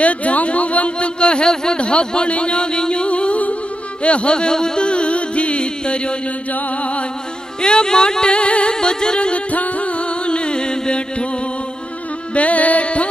એ જાંબુવંત કહે બુઢા પણ આવ્યું. એ હવે ઉદજી તર્યો ન જાય. એ માટે બજરંગ થાને બેઠો. બેઠો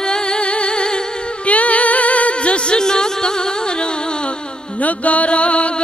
રે. એ જસના તારા નગારા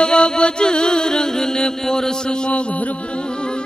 ઘરાણું હે એવા બજરંગને પોરસમાં ભરપૂર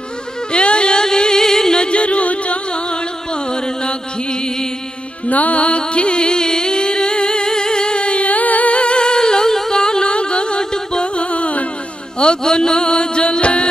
એ એવી નજરો ચાળ પર નાખી નાખી રે એ લંકાના ગઢ પર અગ્ન જલે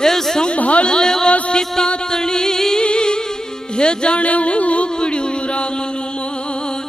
એ સંભાળ લેવા સીતા તણી હે જાણે ઉપડ્યું રામનું મન.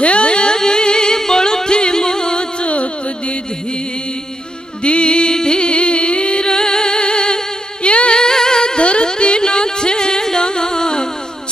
હે એવી બળથી મોચક દીધી દીધી રે. એ ધરતીના છેડા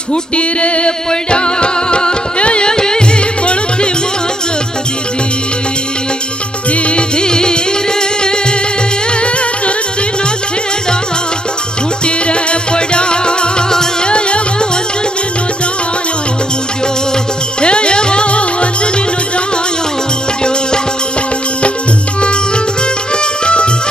છૂટી રે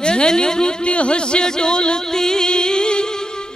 જેની વૃત્તિ હશે ડોલતી,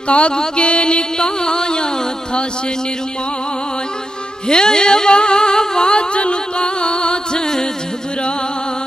કાગ કે નિકાયા થશે નિર્માય હે એવા વાચન કાછ જબરા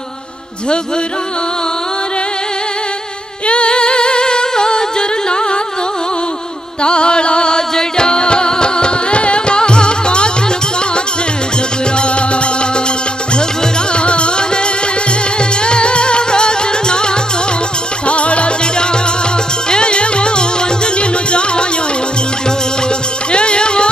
જબરા